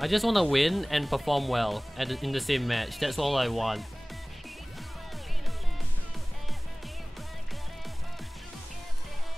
I just want to win and perform well at the, in the same match. That's all I want.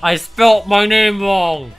I spelt my name wrong.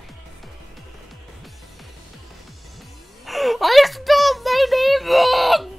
I spelled my name wrong.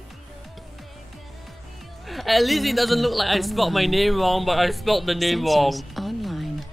At least it doesn't look like I spelled my name wrong, but I spelled the name wrong. Online.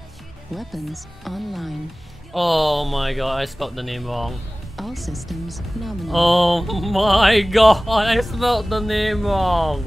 Weapons online. Oh my god, I spelled the name wrong. All systems nominal. Oh my god, I spelled the name wrong.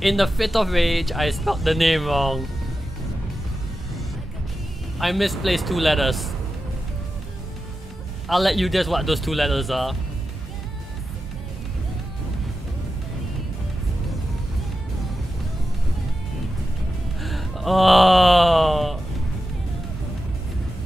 In the fit of rage, I spelled the name wrong. I misplaced two letters. I'll let you guess what those two letters are. Oh.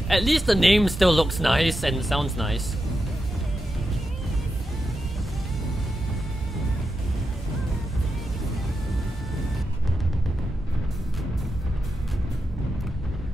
At least the name still looks nice and sounds nice.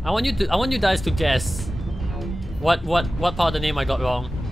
I want you to I want you guys to guess what what what part of the name I got wrong.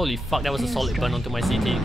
Holy fuck, that was a solid burn onto my CT.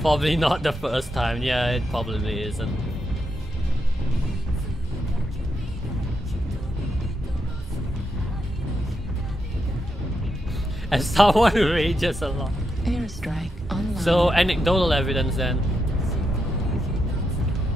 Probably not the first time, yeah, it probably isn't. As someone who rages a lot. Airstrike online. So anecdotal evidence then.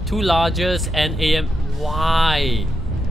Two largest and AM. Why?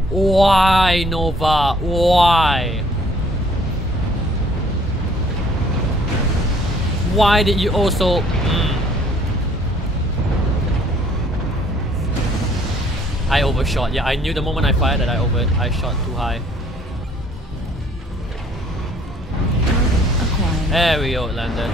Why Nova? Why? Why did you also? Mm. I overshot. Yeah, I knew the moment I fired that I over. I shot too high. There we go, it landed.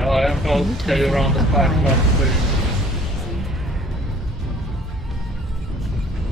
Oh, I am told to stay around the five o'clock, please.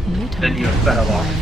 Then target you're better off. acquired.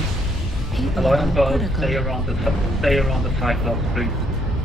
Heat Hello, I am level told critical. stay around the stay around the Cyclops, please.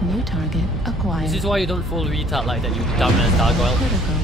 New target acquired. This is why you don't full retard like that, you dumbass gargoyle. Critical.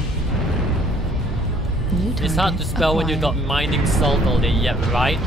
New target It's hard to spell when you got acquired. mining salt all day, yeah, right?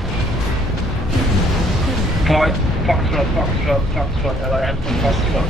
Critical. Foxtrot, Foxtrot, Foxtrot, LIM from Foxtrot.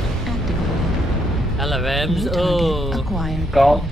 LRMs, New oh. acquired. Golf,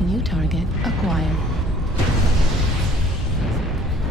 New target acquired.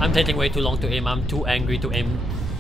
I'm taking way too long to aim, I'm too angry to aim,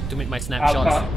to make my snapshots.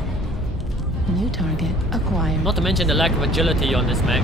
New target acquired. Not to mention the lack of agility on this mech.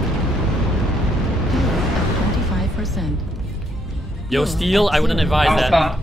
Twenty-five percent. Yo, Steel, I wouldn't advise that.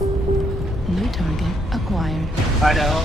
New target acquired. Idaho,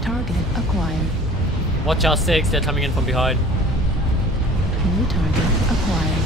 Target acquired. Watch out, 6, they're coming in from behind. New target acquired.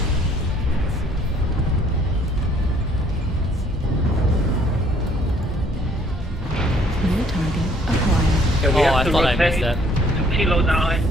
New target acquired. yeah, we Oh, have I to thought I missed that. to Kilo 9.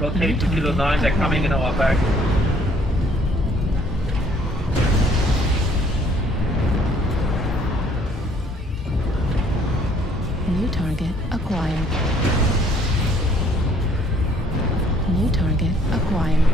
Rotate to Kilo 9, they're coming in our back. New target acquired. New target acquired.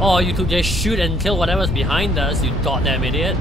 Oh, you could just shoot and kill whatever's behind us, you goddamn idiot.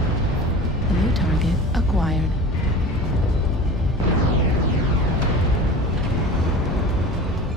New target acquired.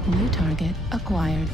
New target acquired.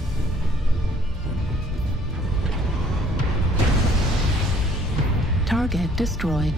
Target destroyed.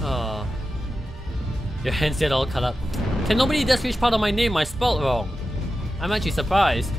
Oh. Your hands get all cut up. Can nobody guess which part of my name I spelled wrong? I'm actually surprised.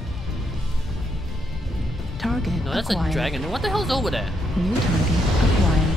Target No, that's acquired. a dragon. What the hell's over there? New target acquired.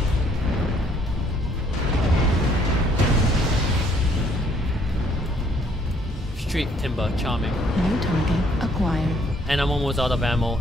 Street timber, charming. New target acquired. And I'm almost out of ammo.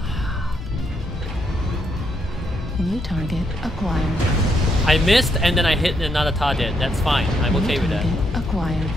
New target acquired. I missed and then I hit another target. That's fine. I'm New okay with that. acquired.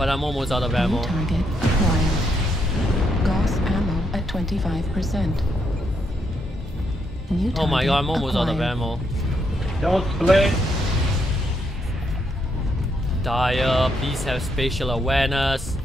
But I'm almost out of New ammo. target acquired. Gauss ammo at 25%. New Oh my god, I'm almost out of ammo. Don't split. Dire, please have spatial awareness.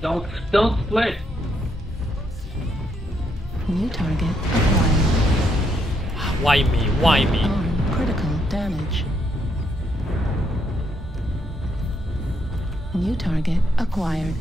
Don't don't split. New target acquired. Why me? Why me? Arm critical damage. New target acquired.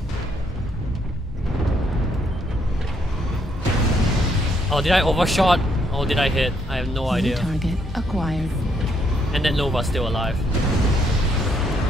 Oh, did I overshot? Or did I hit? I have no New idea. target acquired. And that Nova's still alive.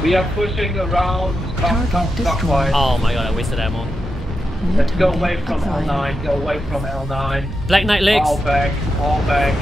We are pushing around. Target come, destroyed. Oh my god, I wasted ammo. New Let's go away from acquired. L9. Go away from L9. Black Knight legs! All back. All back.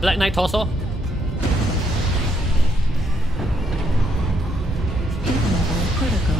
Black Knight torso!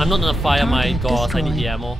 I'm not gonna fire my Target Gauss, I need the ammo.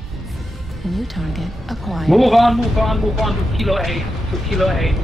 New target acquired. Move on, move on, move on to Kilo 8. To Kilo 8.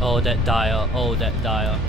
Oh, that dire. Oh, that dire.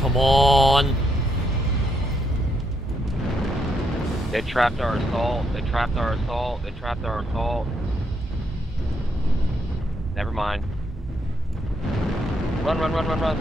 Come on! They trapped our assault. They trapped our assault. They trapped our assault. Never mind. Run, run, run, run, run.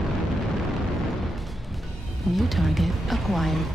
New target acquired.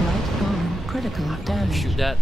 Right arm critical damage. Shoot that.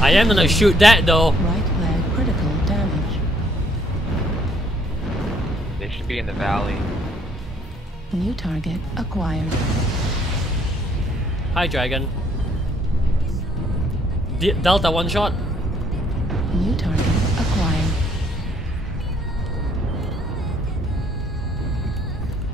I am gonna shoot that though. Right leg critical damage. They should be in the valley. New target acquired. Hi, Dragon. D Delta one shot. New target acquired.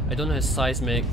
I don't know his seismic.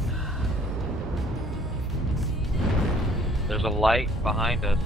There's a light behind us.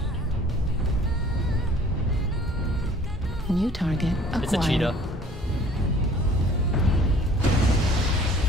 New target acquired. It's a cheetah.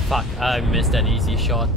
Fuck, I missed that easy shot.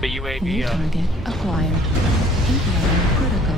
The UAV New uh, target acquired. Heat level critical.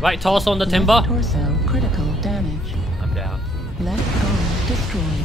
Right torso on the Left timber. torso critical damage. I'm down. Left arm destroyed.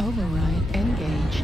Override engage.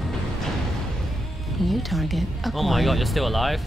New target acquired. Oh my god, you're still alive?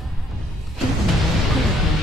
Heat level critical.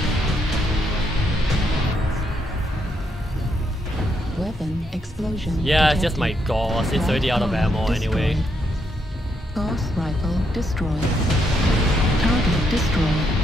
Weapon explosion. Yeah, it's just my detected. Gauss. It's already out of ammo anyway. destroyed. Gauss rifle destroyed. Target destroyed.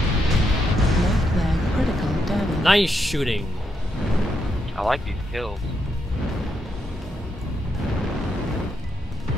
Left leg critical damage. Nice shooting. I like these kills.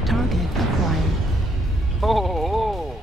Target acquired. Oh, oh, oh,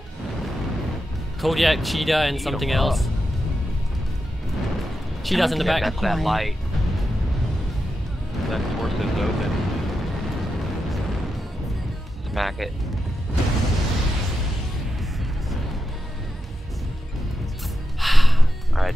Kodiak, cheetah, and Eat 'em something up. else. Cheetah's in the oh. Yeah, back. that's that light. That torso's open. Smack it.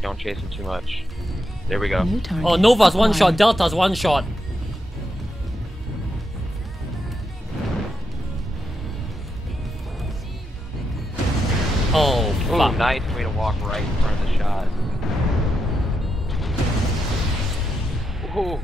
Don't chase him too much. There we go. Oh, Nova's one shot. Delta's one shot. Oh, Ooh, fuck. nice way to walk right in front of the shot. Ooh.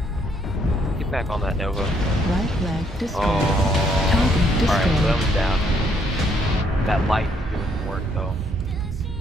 Get back on that Nova. Right leg destroyed. Oh. Alright, destroyed. that was down. That light is doing some work though.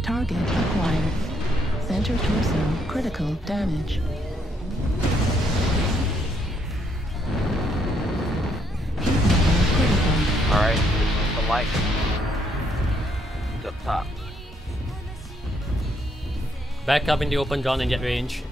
Target acquired. Center torso critical damage. Heat. Alright, the light. It's up top. Back up in the open ground and get range.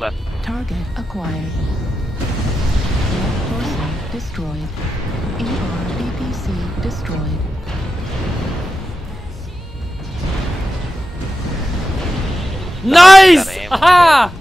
Left. Target acquired. Left torso destroyed. ER PPC destroyed. Nice! Got. Aha!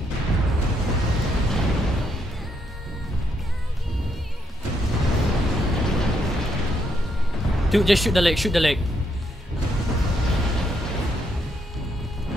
Dude, just shoot the leg, shoot the leg.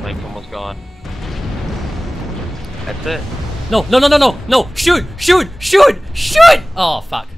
Light's almost gone. That's it. No, no, no, no, no, no! Shoot! Shoot! Shoot! Shoot! Oh, fuck.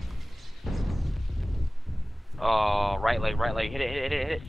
Oh, right leg, right leg. Hit it, hit it, hit it, hit it.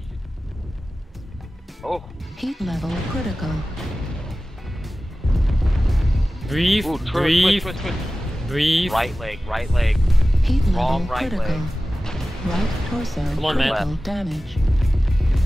Oh, Heat level critical. Breathe, ooh, twist, breathe, twist, twist, twist. breathe. Right leg, right leg. Heat Wrong level right critical. leg. Right torso Come on, man. critical damage.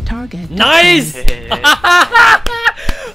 Target Nice!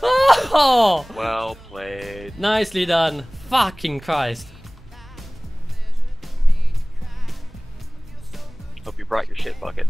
oh! well played. Nicely done. Fucking Christ. Hope you brought your shit bucket.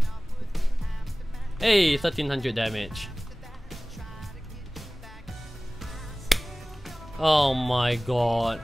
Hey, 1300 damage. Oh my god.